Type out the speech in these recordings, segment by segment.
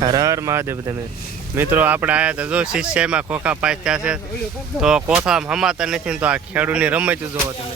હર મહાદેવ તમે. મિત્રો, આપણે આયા તો જો શિષ્યમાં ખોખા પાસ્યા છે. તો કોથળામાં હમાતા નથી તો આ ખેડૂની રમત જોવો તમે.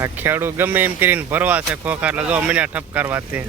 આ ખેડૂ ગમે એમ કરીને ભરવા છે ખોખા, એટલે જો મને ઠપકારવાથી.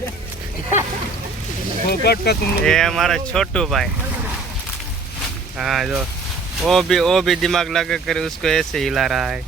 એ અમારા છોટુ ભાઈ હા, જો. ઓ ભી ઓ બી દિમાગ લગે કરે, ઉસકો એસે હિલા રહા હૈ.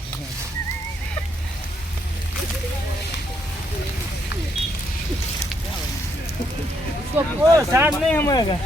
ओ साथ नहीं हमारा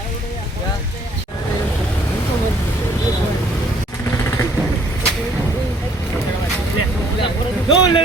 दो ले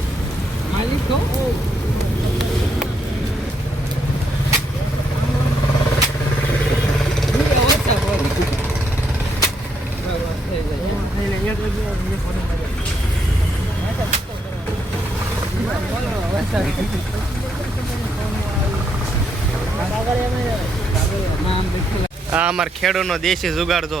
આ અમાર ખેડૂતનો દેશી જુગાડ જો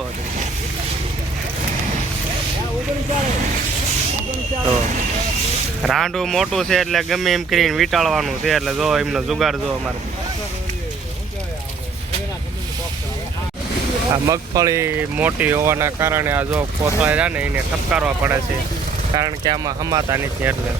તો રાંડું મોટું છે એટલે ગમે એમ કરીને વીટાળવાનું છે એટલે જો એમનો જુગાડ જો અમારે. આ મગફળી મોટી હોવાના કારણે આ જો કોથળા રહ્યા ને, એને ઠપકારવા પડે છે. કારણ કે આમાં હમાતા નથી એટલે.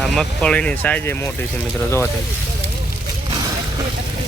આ મગફળીની સાઈઝ મોટી છે મિત્રો જો તે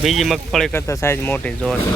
બીજી મગફળી કરતાં સાઈઝ મોટી જો તે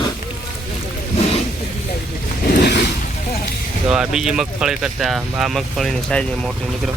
તો આ બીજી મગફળી કરતાં આ મગફળીની સાઈઝ મોટી મિત્રો.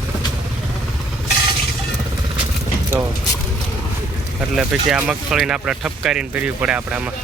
તો એટલે પછી આ મગફળીને આપણે ઠપકારીને ભરવી પડે આપણે આમાં.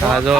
હા જો.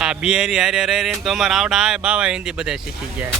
આ બિહારી હારે રહી ને તો અમારે આવડે આ બાવા હિન્દી બધા શીખી ગયા.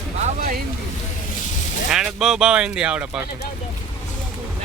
આને બહુ બાવા હિન્દી આવડે પાછું.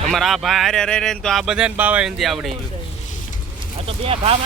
અમારા આ ભાઈ હારે રહી રહીને તો આ બધાને બાવા હિન્દી આવડી ગયું. આ તો બે ભાવ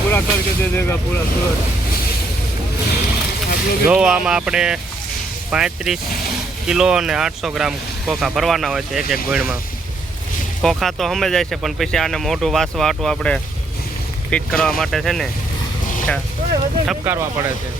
પૂરા કરકે પૂરા આમાં આપણે પાંત્રીસ કિલો અને આઠસો ગ્રામ ખોખા ભરવાના હોય છે એક એક ગોળમાં. ખોખા તો અમે જાય છે પણ પછી આને મોટું વાસવા આટું આપણે ફિટ કરવા માટે છે ને ઠપકારવા પડે છે.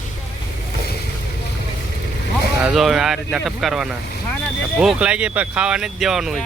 હા જો આ રીતના ઠપકારવાના. ભૂખ લાગી પણ ખાવા નથી દેવાનું હોય.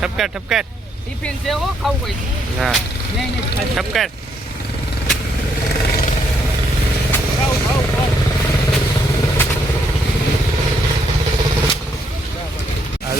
ઠપકાર ઠપકાર. ટિફિન છે ઓ ખાવું હોય હા. ઠપકાર નહીં ઠપકાર.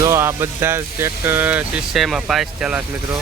જો આ બધા ટ્રેક્ટર શિષ્યમાં પાસ ચાલા છે મિત્રો.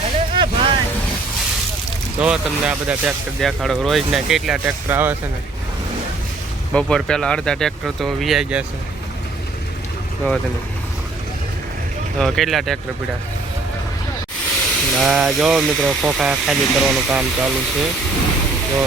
જો તમને આ બધા ટ્રેક્ટર દેખાડો. રોજના કેટલા ટ્રેક્ટર આવે છે ને? બપોર પહેલાં અડધા ટ્રેક્ટર તો વીઆઈ ગયા છે. જો તમે. તો કેટલા ટ્રેક્ટર પીડા? હા, જો મિત્રો, ખોખા ખાલી કરવાનું કામ ચાલુ છે. જો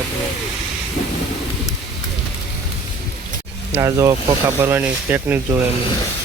ના જો ખોખા ભરવાની ટેકનિક જો એમની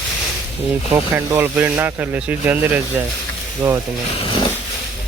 એ ખોખાને ડોલ ભરીને નાખે એટલે સીધી અંદર જ જાય. જોવો તમે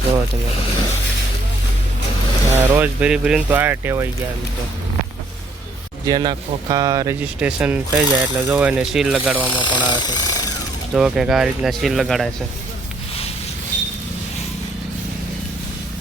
જોવો તમે. રોજ ભરી ભરીને તો આ ટેવાઈ ગયા મિત્રો જેના ખોખા રજીસ્ટ્રેશન થઈ જાય એટલે જોવો એને સીલ લગાડવામાં પણ આવે છે. જો કે આ રીતના સીલ લગાડાય છે.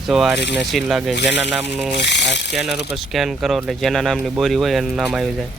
તો આ રીતના સીલ લાગે. જેના નામનું આ સ્કેનર ઉપર સ્કેન કરો એટલે જેના નામની બોરી હોય એનું નામ આવી જાય.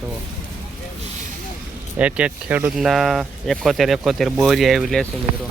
તો એક એક ખેડૂતના એકોતેર એકોતેર બોરી આવી લેશે મિત્રો.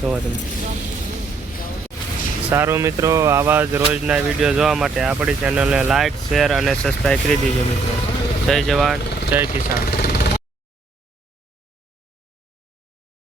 તો તમે સારું મિત્રો, આવા જ રોજના વીડિયો જોવા માટે આપણી ચેનલને લાઇક શેર અને સબસ્ક્રાઈબ કરી દીજો મિત્રો. જય જવાન, જય કિસાન.